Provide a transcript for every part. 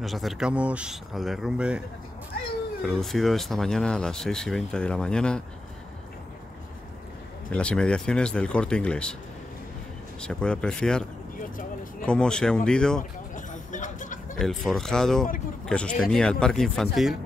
Nos acercamos al derrumbe producido esta mañana a las 6 y 20 de la mañana en las inmediaciones del corte inglés. Se puede apreciar cómo se ha hundido el forjado que sostenía el parque infantil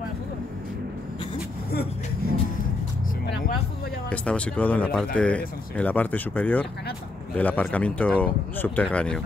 que estaba situado en la parte, en la parte superior del aparcamiento subterráneo.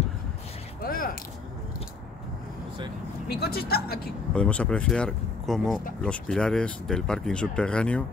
Mi coche está aquí. Podemos apreciar cómo los pilares del parking subterráneo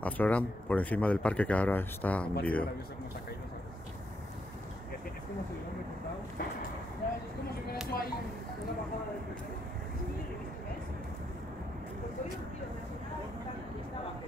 afloran por encima del parque que ahora está hundido.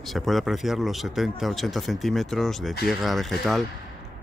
Se puede apreciar los 70-80 centímetros de tierra vegetal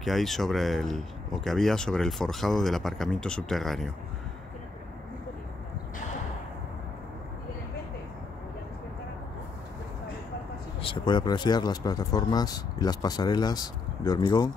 que hay sobre el o que había sobre el forjado del aparcamiento subterráneo. Se puede apreciar las plataformas y las pasarelas de hormigón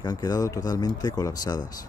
que han quedado totalmente colapsadas.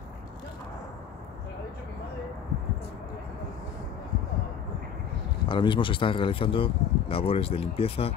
Ahora mismo se están realizando labores de limpieza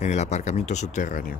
en el aparcamiento subterráneo.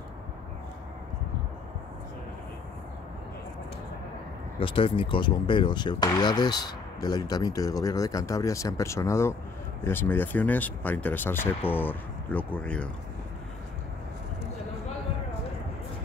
Los técnicos, bomberos y autoridades del Ayuntamiento y del Gobierno de Cantabria se han personado en las inmediaciones para interesarse por lo ocurrido.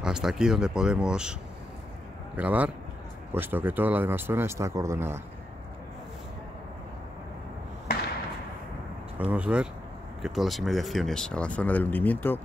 Hasta aquí donde podemos grabar, puesto que toda la demás zona está acordonada. Podemos ver que todas las inmediaciones a la zona del hundimiento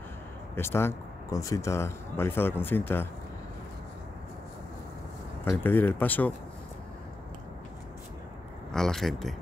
están con cinta balizada con cinta para impedir el paso a la gente.